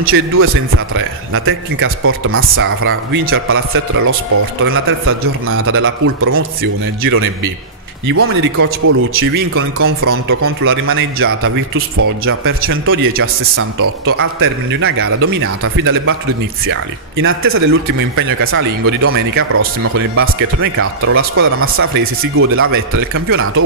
Non c'è due senza tre. La tecnica Sport Massafra vince al Palazzetto dello Sport nella terza giornata della pool promozione Girone B. Gli uomini di coach Polucci vincono il confronto contro la rimaneggiata Virtus Foggia per 110 a 68 al termine di una gara dominata fin dalle battute iniziali. In attesa dell'ultimo impegno casalingo di domenica prossima con il basket noi 4, la squadra massafresi si gode la vetta del campionato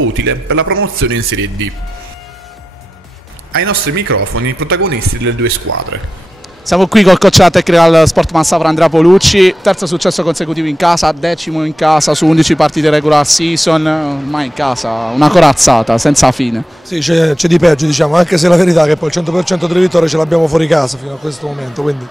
utile per la promozione in Serie D ai nostri microfoni i protagonisti delle due squadre. Siamo qui col coach tecnical Sport Massafra Andrea Polucci, terzo successo consecutivo in casa, decimo in casa su 11 partite regular season, ormai in casa una corazzata senza fine. Sì, c'è, di peggio diciamo, anche se la verità è che poi il 100% delle vittorie ce l'abbiamo fuori casa fino a questo momento, quindi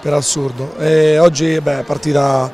per assurdo. E oggi beh, partita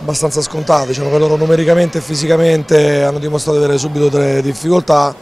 abbastanza scontata, diciamo che loro numericamente e fisicamente hanno dimostrato di avere subito delle difficoltà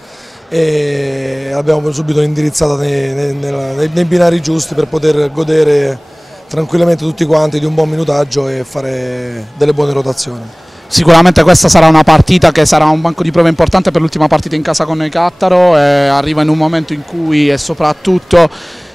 e l'abbiamo subito indirizzata nei, nei, nei, binari giusti per poter godere tranquillamente tutti quanti di un buon minutaggio e fare delle buone rotazioni. Sicuramente questa sarà una partita che sarà un banco di prova importante per l'ultima partita in casa con noi Cattaro, arriva in un momento in cui e soprattutto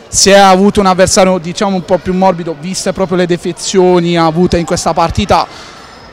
si è avuto un avversario diciamo un po' più morbido, viste proprio le defezioni avute in questa partita,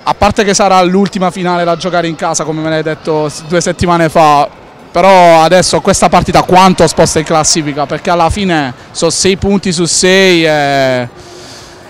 a parte che sarà l'ultima finale da giocare in casa come me l'hai detto due settimane fa, però adesso questa partita quanto sposta in classifica perché alla fine sono 6 punti su 6 e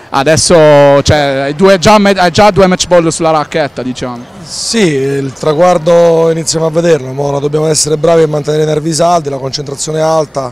adesso cioè, due, già, già, due match ball sulla racchetta diciamo. Sì, il traguardo iniziamo a vederlo, Mora. dobbiamo essere bravi a mantenere i nervi saldi, la concentrazione alta.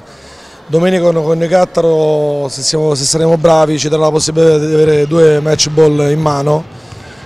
Domenica con noi Cattaro, se, siamo, se saremo bravi, ci darà la possibilità di avere due match ball in mano,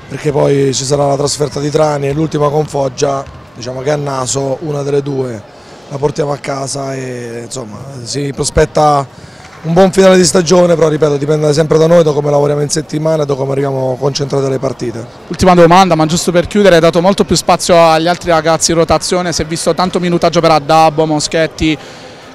perché poi ci sarà la trasferta di Trani e l'ultima con Foggia diciamo che a naso una delle due la portiamo a casa e insomma si prospetta un buon finale di stagione, però ripeto dipende sempre da noi, da come lavoriamo in settimana e da come arriviamo concentrati alle partite. Ultima domanda, ma giusto per chiudere, hai dato molto più spazio agli altri ragazzi in rotazione, si è visto tanto minutaggio per Addabbo, Moschetti,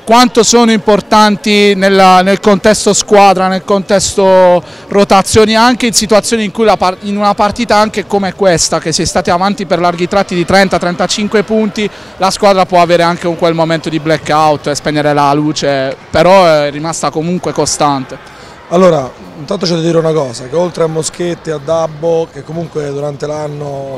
quanto sono importanti nella, nel contesto squadra, nel contesto rotazioni, anche in situazioni in cui la, in una partita anche come questa, che si è stati avanti per larghi tratti di 30-35 punti, la squadra può avere anche un quel momento di blackout e spegnere la luce, però è rimasta comunque costante. Allora, intanto c'è da dire una cosa, che oltre a Moschetti a Dabbo, che comunque durante l'anno,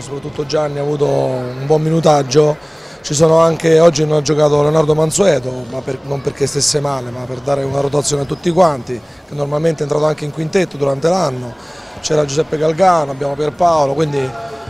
soprattutto Gianni, ha avuto un buon minutaggio, ci sono anche, oggi non ha giocato Leonardo Mansueto, ma per, non perché stesse male, ma per dare una rotazione a tutti quanti, che normalmente è entrato anche in quintetto durante l'anno. C'era Giuseppe Galgano, abbiamo Pierpaolo, quindi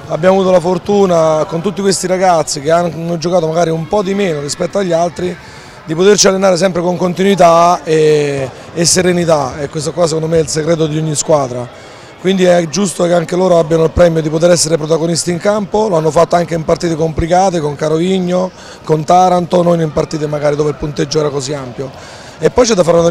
abbiamo avuto la fortuna con tutti questi ragazzi che hanno giocato magari un po' di meno rispetto agli altri, di poterci allenare sempre con continuità e, e serenità e questo qua secondo me è il segreto di ogni squadra quindi è giusto che anche loro abbiano il premio di poter essere protagonisti in campo, lo hanno fatto anche in partite complicate con Carovigno, con Taranto, non in partite magari dove il punteggio era così ampio. E poi c'è da fare una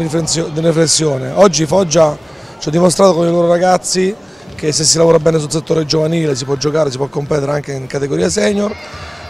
riflessione, oggi Foggia ci ha dimostrato con i loro ragazzi che se si lavora bene sul settore giovanile si può giocare, si può competere anche in categoria senior,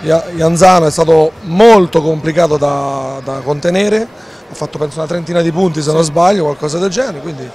Ianzano è stato molto complicato da, da contenere, ha fatto penso una trentina di punti se non sbaglio, qualcosa del genere, quindi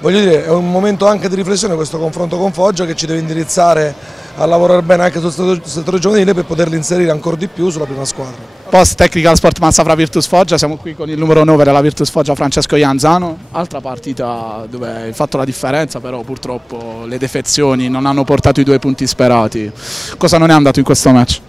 voglio dire, è un momento anche di riflessione questo confronto con Foggia che ci deve indirizzare a lavorare bene anche sul settore giovanile per poterli inserire ancora di più sulla prima squadra. Post Technical Sport Massafra Virtus Foggia, siamo qui con il numero 9 della Virtus Foggia Francesco Ianzano, altra partita dove hai fatto la differenza però purtroppo le defezioni non hanno portato i due punti sperati. Cosa non è andato in questo match?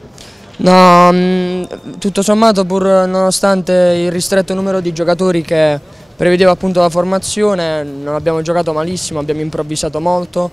No, mm, tutto sommato pur nonostante il ristretto numero di giocatori che prevedeva appunto la formazione, non abbiamo giocato malissimo, abbiamo improvvisato molto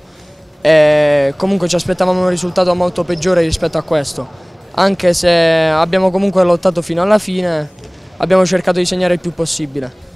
e comunque ci aspettavamo un risultato molto peggiore rispetto a questo. Anche se abbiamo comunque lottato fino alla fine, abbiamo cercato di segnare il più possibile.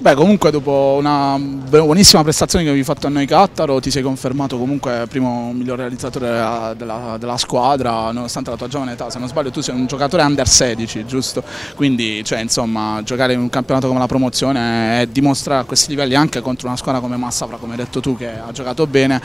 Beh, comunque dopo una buonissima prestazione che avevi fatto a noi Cattaro ti sei confermato comunque primo miglior realizzatore della, della, della, squadra nonostante la tua giovane età, se non sbaglio tu sei un giocatore under 16, giusto? Quindi cioè, insomma giocare in un campionato come la promozione e dimostrare a questi livelli anche contro una squadra come Massafra, come hai detto tu che ha giocato bene,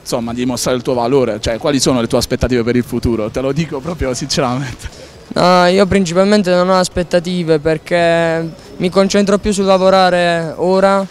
insomma dimostrare il tuo valore, cioè quali sono le tue aspettative per il futuro? Te lo dico proprio sinceramente. No, io principalmente non ho aspettative perché mi concentro più sul lavorare ora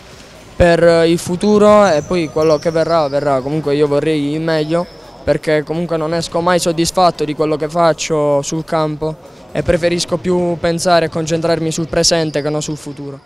per il futuro e poi quello che verrà verrà. Comunque io vorrei il meglio perché comunque non esco mai soddisfatto di quello che faccio sul campo e preferisco più pensare e concentrarmi sul presente che non sul futuro.